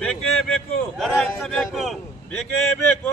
ಬೇಕೇ ಬೇಕು ದರ ಹೆಚ್ಚಬೇಕು ಬೇಕೇ ಬೇಕು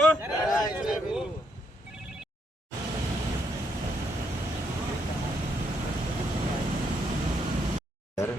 इधर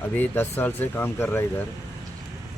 अभी दस साल से काम कर रहा है इधर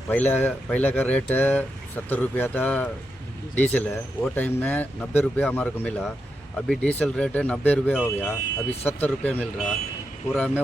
पहला पहला का रेट है सत्तर रुपया था डीजल है वो टाइम में नब्बे रुपया हमारे को मिला अभी डीजल रेट है नब्बे रुपया हो गया अभी सत्तर रुपया मिल रहा पूरा में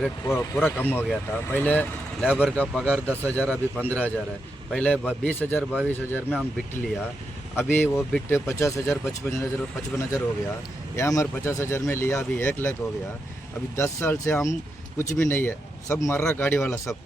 रेट पूरा कम हो गया था। पहले लेबर का पगार दस हज़ार अभी पंद्रह हज़ार है। पहले बीस हज़ार बाईस हज़ार में हम बिट लिया। अभी वो बिट पचास हज़ार पचपन हज़ार पचपन हज़ार हो गया। यहाँ हमारे पचास हज़ार में लिया अभी एक लाख हो गया। अभी दस साल से हम कुछ भी नहीं है। सब मर रहा गाड़ी वाला सब।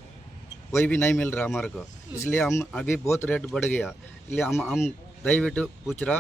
कोई भी नहीं मिल रहा हमारे को। इसलिए हम अभी बहुत रेट बढ़ गया। इसलिए हम हम दयविಟ್ಟು पूछ रहा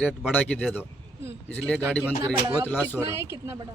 रेट बढ़ा के दे दो। इसलिए गाड़ी बंद करिए। बहुत लॉस हो रहा। है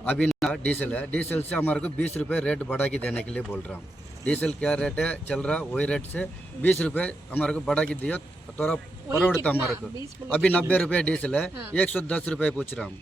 अभी डीजल है। डीजल से हमारे को बीस रुपये रेट बढ़ा के देने के लिए बोल रहा हूँ। डीजल क्या रेट है? चल रहा वही रेट से बीस रुपये हमारे को बढ़ा के दियो थोड़ा परोड़ता हमारे को। अभी नब्बे रुपये डीजल है एक सौ दस रुपये पूछ रहा हूँ।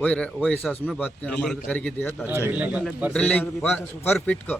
वही वही हिसाब से में बात हमारे को करके दिया तो अच्छा। ड्रिलिंग पर फिट को।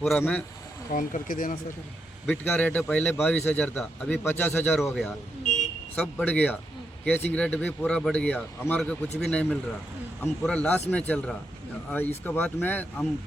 पूरा में। कौन करके देना सर बिट का रेट पहले बाईस हज़ार था अभी पचास हज़ार हो गया। सब बढ़ गया। कैचिंग रेट भी पूरा बढ़ गया। हमारे को कुछ भी नहीं मिल रहा। हम पूरा लास्ट में चल रहा। इसके बाद में हम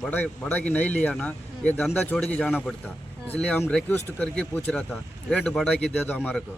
बड़ा बड़ा की नहीं लिया ना ये धंधा छोड़ के जाना पड़ता। इसलिए हम रिक्वेस्ट करके पूछ रहा था रेट बढ़ा के दे दो हमारे को।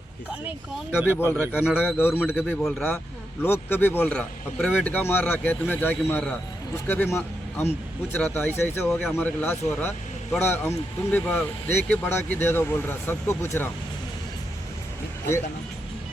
कभी बोल रहा कर्नाटका गवर्नमेंट कभी बोल रहा लोग कभी बोल रहा अब प्राइवेट का मार रहा खेत में जाके मार रहा। उसका भी हम पूछ रहा था ऐसा ऐसा हो गया हमारे को लॉस हो रहा थोड़ा हम तुम भी देख के बढ़ा के दे दो बोल रहा। सबको पूछ रहा हूँ।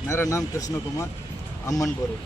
मेरा नाम कृष्ण कुमार अम्मनपुर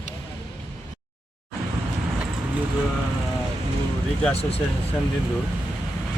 ಇದು ರೀಗ ಅಸೋಸಿಯೇಷನ್ದಿಂದು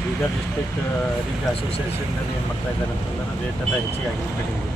ಬೀದರ್ ಡಿಸ್ಟ್ರಿಕ್ಟ್ ರಿಗ್ ಅಸೋಸಿಯೇಷನ್ನಲ್ಲಿ ಏನು ಮಾಡ್ತಾ ಇದ್ದಾರೆ ಅಂತಂದ್ರೆ ರೇಟ್ ಎಲ್ಲ ಹೆಚ್ಚಿಗೆ ಆಗಿದೆ ಕಡಿಮೆ.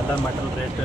ಎಲ್ಲ ಮೆಟಲ್ ರೇಟ್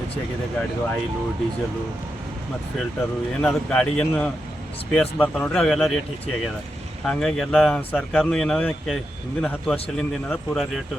ಹೆಚ್ಚಾಗಿದೆ ಗಾಡಿದು ಆಯಿಲು ಡೀಸೆಲು ಮತ್ತು ಫಿಲ್ಟರು ಏನಾದ್ರು ಗಾಡಿ ಸ್ಪೇರ್ಸ್ ಬರ್ತಾವೆ ನೋಡ್ರಿ, ಅವೆಲ್ಲ ರೇಟ್ ಹೆಚ್ಚಿಗೆ ಹಾಗಾಗಿ ಎಲ್ಲ ಸರ್ಕಾರನೂ ಏನದ ಕೆ, ಹಿಂದಿನ ಹತ್ತು ವರ್ಷದಿಂದ ಏನದ ಪೂರಾ ರೇಟು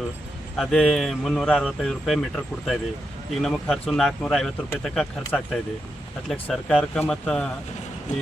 ಅದೇ ಮುನ್ನೂರ ಅರವತ್ತೈದು ರೂಪಾಯಿ ಮೀಟ್ರ್ ಕೊಡ್ತಾಯಿದೆ ಈಗ ನಮಗೆ ಖರ್ಚು ನಾಲ್ಕುನೂರ ಐವತ್ತು ರೂಪಾಯಿ ತನಕ ಖರ್ಚಾಗ್ತಾ ಇದೆ. ಅತ್ಲಾಗ ಸರ್ಕಾರಕ್ಕೆ ಮತ್ತು ಈ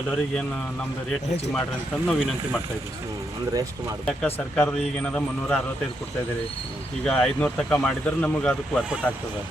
ಎಲ್ಲರಿಗೆ ಏನು ನಮ್ದು ರೇಟ್ ಹೆಚ್ಚಿಗೆ ಮಾಡ್ರಿ ಅಂತಂದು ನಾವು ವಿನಂತಿ ಮಾಡ್ತಾ ಇದ್ದೀವಿ. ಅಂದ್ರೆ ಎಷ್ಟು ಮಾಡಿ ಯಾಕೆ ಸರ್ಕಾರದ ಈಗ ಏನದ ಮುನ್ನೂರ ಅರವತ್ತೈದು ಕೊಡ್ತಾ ಇದ್ದೀರಿ. ಈಗ ಐದುನೂರು ತನಕ ಮಾಡಿದ್ರೆ ನಮಗೆ ಅದಕ್ಕೆ ವರ್ಕೌಟ್ ಆಗ್ತದೆ.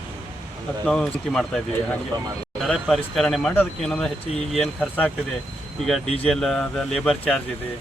ಅದಕ್ಕೆ ನಾವು ವಿನಂತಿ ಮಾಡ್ತಾ ಇದ್ದೀವಿ. ಹಾಗೆ ಪರಿಷ್ಕರಣೆ ಮಾಡಿ ಅದಕ್ಕೆ ಏನದ ಹೆಚ್ಚು ಈಗ ಏನು ಖರ್ಚಾಗ್ತಿದೆ. ಈಗ ಡೀಸೆಲ್ ಅದ ಲೇಬರ್ ಚಾರ್ಜ್ ಇದೆ.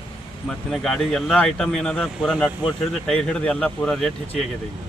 ಮತ್ತಿನ ಗಾಡಿ ಎಲ್ಲ ಐಟಮ್ ಏನದ ಪೂರ ನಟ್ ಬೋಲ್ಟ್ ಹಿಡಿದು ಟೈರ್ ಹಿಡಿದು ಎಲ್ಲ ಪೂರ ರೇಟ್ ಹೆಚ್ಚಿಗೆ ಆಗಿದೆ ಈಗ.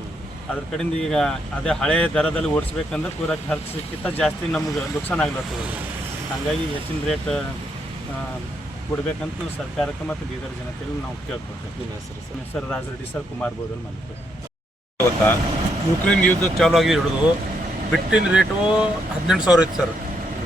ಅದ್ರ ಕಡೆಯಿಂದ ಈಗ ಅದೇ ಹಳೆ ದರದಲ್ಲಿ ಓಡಿಸ್ಬೇಕಂದ್ರೆ ಪೂರ ಖರ್ಚಕ್ಕಿಂತ ಜಾಸ್ತಿ ನಮ್ಗೆ ನುಕ್ಸಾನ ಆಗ್ಲತ್ತದ. ಹಾಗಾಗಿ ಹೆಚ್ಚಿನ ರೇಟ್ ಕೊಡ್ಬೇಕಂತ ನಾವು ಸರ್ಕಾರಕ್ಕೆ ಮತ್ತು ಬೀದರ್ ಜನತೆಗೆ ನಾವು ಕೇಳ್ಕೊಳ್ತೇವೆ. ಸರ್? ರಾಜರೆಡ್ಡಿ ಸರ್ ಕುಮಾರ್ ಬೋದಲ್ ಮಲ್ಪೆ ಗೊತ್ತಾ? ಯುಕ್ರೇನ್ ಯುದ್ಧ ಚಾಲು ಆಗಿ ಹಿಡಿದು ಬಿಟ್ಟಿನ ರೇಟು ಹದಿನೆಂಟು ಸಾವಿರ ಇತ್ತು ಸರ್.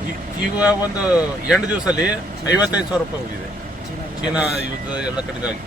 ಈ- ಈಗ ಒಂದು ಎಂಟು ದಿವಸದಲ್ಲಿ ಐವತ್ತೈದು ಸಾವಿರ ರೂಪಾಯಿ ಹೋಗಿದೆ. ಚೀನಾ ಯುದ್ಧ ಎಲ್ಲ ಕಡಿದಾಗಿ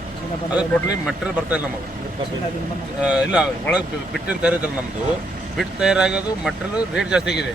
ಅದು ಟೋಟಲಿ ಮೆಟೀರಿಯಲ್ ಬರ್ತಾ ಇಲ್ಲ ನಮಗೆ. ಇಲ್ಲ ಒಳಗೆ ಬಿಟ್ಟಿನ ತಯಾರಿದ್ರಲ್ಲ ನಮ್ಮದು ಬಿಟ್ಟು ತಯಾರಾಗೋದು ಮಟೀರಿಯಲ್ ರೇಟ್ ಜಾಸ್ತಿ ಆಗಿದೆ.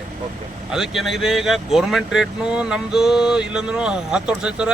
ಅದಕ್ಕೆ ಏನಾಗಿದೆ ಈಗ ಗೌರ್ಮೆಂಟ್ ರೇಟ್ನು ನಮ್ದು ಇಲ್ಲಂದ್ರೂ ಹತ್ತು ವರ್ಷ ಐತರ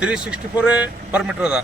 ತ್ರೀ ಸಿಕ್ಸ್ಟಿ ಫೋರೇ ಪರ್ ಮೀಟರ್ ಅದ.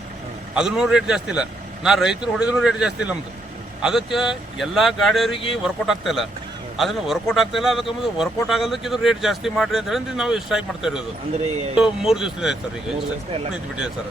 ಅದನ್ನೂ ರೇಟ್ ಜಾಸ್ತಿ ಇಲ್ಲ. ನಾ ರೈತರು ಹೊಡೆದ್ರು ರೇಟ್ ಜಾಸ್ತಿ ಇಲ್ಲ ನಮ್ದು. ಅದಕ್ಕೆ ಎಲ್ಲ ಗಾಡಿಯವರಿಗೆ ವರ್ಕೌಟ್ ಆಗ್ತಾ ಇಲ್ಲ. ಅದನ್ನ ವರ್ಕೌಟ್ ಆಗ್ತಾ ಇಲ್ಲ ಅದಕ್ಕೆ ನಮ್ಮದು ವರ್ಕೌಟ್ ಆಗೋದಕ್ಕೆ ಇದು ರೇಟ್ ಜಾಸ್ತಿ ಮಾಡ್ರಿ ಅಂತ ಹೇಳಿ ನಾವು ಸ್ಟ್ರೈಕ್ ಮಾಡ್ತಾ ಇರೋದು. ಇದು ಮೂರು ದಿವಸ ಆಯ್ತು ಸರ್ ಈಗ. ನಿಂತ್ಬಿಟ್ಟಿದೆ ಸರ್.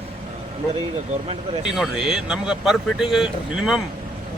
ಈಗ ನೋಡ್ರಿ ನಮ್ಗೆ ಪರ್ ಫೀಟಿಗೆ ಮಿನಿಮಮ್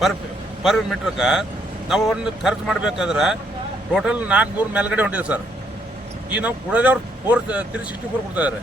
ಪರ್ ಪರ್ ಮೀಟ್ರಕ್ಕೆ ನಾವು ಒಂದು ಖರ್ಚು ಮಾಡ್ಬೇಕಾದ್ರೆ ಟೋಟಲ್ ನಾಲ್ಕುನೂರು ಮೇಲ್ಗಡೆ ಹೊಂಟಿದೆ ಸರ್. ಈಗ ನಾವು ಕೊಡೋದೇ ಅವ್ರು ಫೋರ್ ತ್ರೀ ಸಿಕ್ಸ್ಟಿ ಫೋರ್ ಕೊಡ್ತಾ ಇದ್ದಾರೆ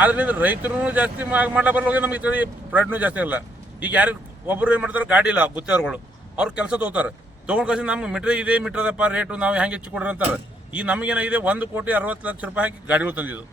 ಆದ್ರಿಂದ ರೈತರು ಜಾಸ್ತಿ ಮಾಡ್ಲಾ ಬರಲ್ಲ ನಮಗೆ ಈ ಪ್ರೈಡ್ನು ಜಾಸ್ತಿ ಇಲ್ಲ ಈಗ ಯಾರು ಒಬ್ಬರು ಏನು ಮಾಡ್ತಾರೆ, ಗಾಡಿ ಇಲ್ಲ ಗುತ್ತೇವ್ರುಗಳು ಅವ್ರು ಕೆಲಸ ತಗೋತಾರೆ. ತೊಗೊಂಡು ಕಳ್ಸಿ ನಮ್ಗೆ ಮೀಟ್ರ್ ಇದೆ ಮೀಟ್ರ್ ಅದಪ್ಪ ರೇಟು ನಾವು ಹೆಂಗೆ ಹೆಚ್ಚು ಕೊಡ್ರಿ ಅಂತಾರೆ. ಈಗ ನಮಗೇನಾಗಿದೆ, ಒಂದು ಕೋಟಿ ಅರವತ್ತು ಲಕ್ಷ ರೂಪಾಯಿ ಹಾಕಿ ಗಾಡಿಗಳು ತಂದಿದ್ದು.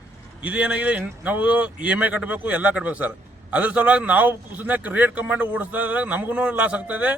ಇದು ಏನಾಗಿದೆ ನಾವು ಇ ಎಂ ಐ ಕಟ್ಟಬೇಕು ಎಲ್ಲ ಕಟ್ಟಬೇಕು ಸರ್. ಅದ್ರ ಸಲುವಾಗಿ ನಾವು ಸುಮ್ಮನೆ ರೇಟ್ ಕಮ್ಮಿ ಓಡಿಸ್ತಾ ಇದ್ದಾಗ ನಮಗೂ ಲಾಸ್ ಆಗ್ತಾ ಇದೆ,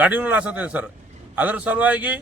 ಗಾಡಿನೂ ಲಾಸ್ ಆಗ್ತಾ ಇದೆ ಸರ್. ಅದ್ರ ಸಲುವಾಗಿ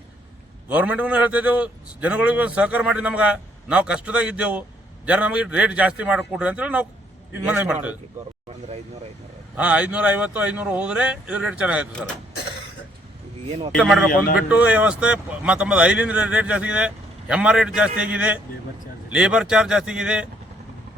ಗೌರ್ಮೆಂಟ್ಗೂ ಹೇಳ್ತಿದ್ದೆವು ಜನಗಳಿಗೂ ಸಹಕಾರ ಮಾಡಿ ನಮ್ಗೆ ನಾವು ಕಷ್ಟದಾಗ ಇದ್ದೆವು ಜನ ನಮಗೆ ರೇಟ್ ಜಾಸ್ತಿ ಮಾಡಿಕೊಡ್ರಿ ಅಂತೇಳಿ ನಾವು ಇದು ಮನವಿ ಮಾಡ್ತೇವೆ ಹಾಂ ಐದುನೂರ ಐವತ್ತು ಐನೂರು ಹೋದ್ರೆ ಇದು ರೇಟ್ ಚೆನ್ನಾಗೈತೆ ಸರ್. ಮಾಡ್ಬೇಕು ಒಂದು ಬಿಟ್ಟು ವ್ಯವಸ್ಥೆ ಮತ್ತೊಂಬತ್ತು ಐಲಿಂದ ರೇಟ್ ಜಾಸ್ತಿ ಇದೆ ಎಂ ಆರ್ ರೇಟ್ ಜಾಸ್ತಿ ಆಗಿದೆ ಲೇಬರ್ ಚಾರ್ಜ್ ಜಾಸ್ತಿ ಆಗಿದೆ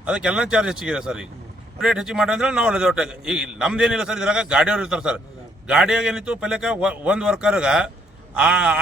ಅದಕ್ಕೆಲ್ಲ ಚಾರ್ಜ್ ಹೆಚ್ಚಿಗಿದೆ ಸರ್ ಈಗ. ರೇಟ್ ಹೆಚ್ಚಿಗೆ ಮಾಡಿ ಅಂದ್ರೆ ನಾವು ಅಲ್ಲದೆ ಒಟ್ಟಾಗ ಈಗ ನಮ್ದೇನಿಲ್ಲ ಸರ್ ಇದ್ರಾಗ ಗಾಡಿಯವ್ರು ಇರ್ತಾರೆ ಸರ್. ಗಾಡಿಯಾಗ ಏನಿತ್ತು ಪೆಲೆಕ ಒಂದು ವರ್ಕರ್ಗೆ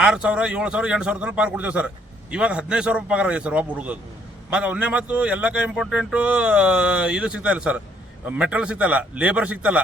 ಆರು ಸಾವಿರ ಏಳು ಸಾವಿರ ಎಂಟು ಸಾವಿರ ತನಕ ಪಾರ್ ಕೊಡ್ತೇವೆ ಸರ್. ಇವಾಗ ಹದಿನೈದು ಸಾವಿರ ರೂಪಾಯಿ ಪಗಾರ ಇದೆ ಸರ್ ಒಬ್ಬ ಹುಡುಗಗೆ ಮತ್ತು ಅವನ್ನೇ ಮತ್ತು ಎಲ್ಲಕ್ಕ ಇಂಪಾರ್ಟೆಂಟು ಇದು ಸಿಗ್ತಾ ಇಲ್ಲ ಸರ್. ಮೆಟಲ್ ಸಿಗ್ತಲ್ಲ ಲೇಬರ್ ಸಿಗ್ತಲ್ಲ.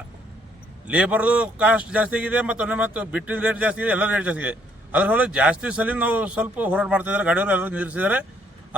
ಲೇಬರ್ದು ಕಾಸ್ಟ್ ಜಾಸ್ತಿ ಆಗಿದೆ ಮತ್ತು ಮತ್ತು ಬಿಟ್ಟಿನ ರೇಟ್ ಜಾಸ್ತಿ ಇದೆ ಎಲ್ಲ ರೇಟ್ ಜಾಸ್ತಿ ಇದೆ ಅದ್ರ ಹೊರಗೆ ಜಾಸ್ತಿ ಸಲಿಂದ ನಾವು ಸ್ವಲ್ಪ ಹೋರಾಟ ಮಾಡ್ತಾ ಇದ್ದಾರೆ ಗಾಡಿಯವರು ಎಲ್ಲರೂ ನಿಲ್ಲಿಸಿದ್ದಾರೆ.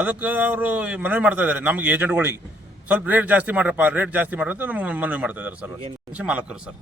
ಅದಕ್ಕೆ ಅವರು ಮನವಿ ಮಾಡ್ತಾ ಇದ್ದಾರೆ ನಮಗೆ ಏಜೆಂಟ್ಗಳಿಗೆ ಸ್ವಲ್ಪ ರೇಟ್ ಜಾಸ್ತಿ ಮಾಡ್ರಪ್ಪ ರೇಟ್ ಜಾಸ್ತಿ ಮಾಡ್ರಿ ಅಂತ ನಮ್ಮ ಮನವಿ ಮಾಡ್ತಾ ಇದ್ದಾರೆ ಸರ್. ಮಾಲಕರು ಸರ್.